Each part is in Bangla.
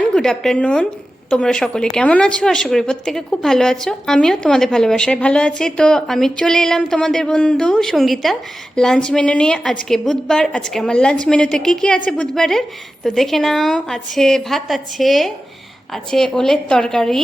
এভরিওয়ান গুড আফটারনুন তোমরা সকলে কেমন আছো? আশা করি প্রত্যেকে খুব ভালো আছো। আমিও তোমাদের ভালোবাসায় ভালো আছি। তো আমি চলে এলাম তোমাদের বন্ধু সঙ্গীতা। লাঞ্চ মেনু নিয়ে আজকে বুধবার। আজকে আমার লাঞ্চ মেনুতে কী কী আছে বুধবারের? তো দেখে নাও, আছে ভাত, আছে আছে ওলের তরকারি।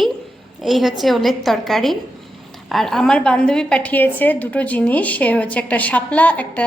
এই হচ্ছে ওলের তরকারি। আর আমার বান্ধবী পাঠিয়েছে দুটো জিনিস। সে হচ্ছে একটা শাপলা, একটা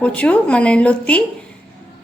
কচু মানে লতি,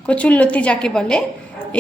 কচুর লতি যাকে বলে।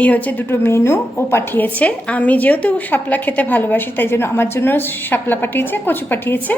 এই হচ্ছে দুটো মেনু ও পাঠিয়েছে। আমি যেহেতু শাপলা খেতে ভালোবাসি, তাই জন্য আমার জন্য শাপলা পাঠিয়েছে, কচু পাঠিয়েছে।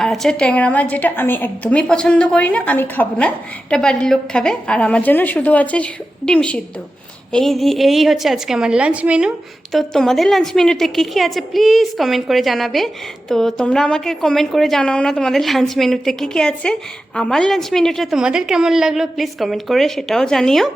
আর আছে ট্যাংরা মাছ, যেটা আমি একদমই পছন্দ করি না, আমি খাব না। এটা বাড়ির লোক খাবে। আর আমার জন্য শুধু আছে ডিম সিদ্ধ। এই এই হচ্ছে আজকে আমার লাঞ্চ মেনু তো তোমাদের লাঞ্চ মেনুতে কী কী আছে প্লিজ কমেন্ট করে জানাবে। তো তোমরা আমাকে কমেন্ট করে জানাও না তোমাদের লাঞ্চ মেনুতে কী কী আছে। আমার লাঞ্চ মেনুটা তোমাদের কেমন লাগল প্লিজ কমেন্ট করে সেটাও জানিও।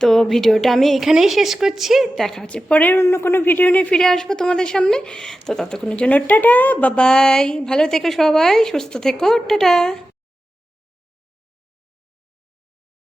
তো ভিডিওটা আমি এখানেই শেষ করছি। দেখা হচ্ছে পরের অন্য কোনো ভিডিও নিয়ে ফিরে আসব তোমাদের সামনে। তো ততক্ষণের জন্য টাটা বাবাই ভালো থেকো সবাই, সুস্থ থেকো, টাটা।